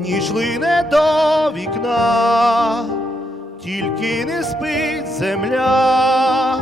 ніж лине до вікна, тільки не спить земля,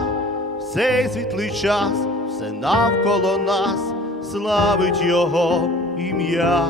цей світлий час все навколо нас славить його ім'я.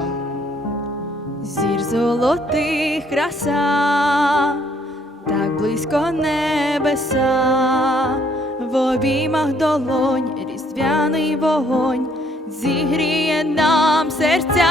Зір золотих краса, так близько небеса, в обіймах долонь, різдвяний вогонь, зігріє нам серця.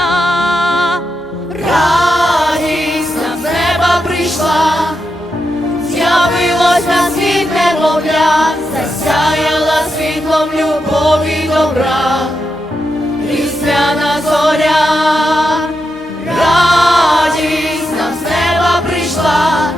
Засяяла світлом любові добра, різдвяна зоря, радість нам з неба прийшла,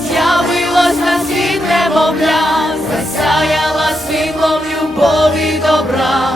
з'явилось на світ немовля, засяяла світлом любові добра,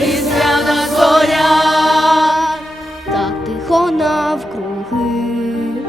різдвяна зоря. так тихо навкруги,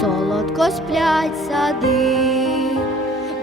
солодко сплять сади,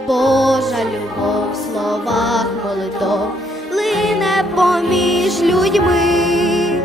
Божа любов в словах молитов лине поміж людьми.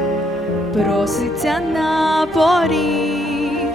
Проситься на поріг,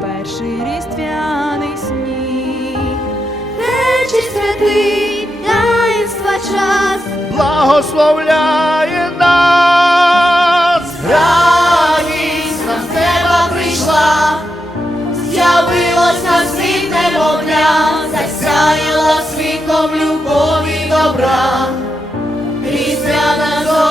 перший різдвяний сніг. Речі святий, таїнства час, благословляє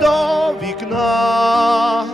до вікна,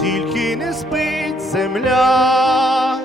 тільки не спить земля.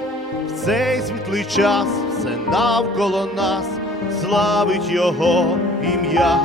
В цей світлий час все навколо нас славить його ім'я.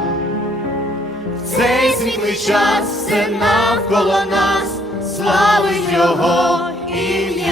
В цей світлий час все навколо нас славить його ім'я.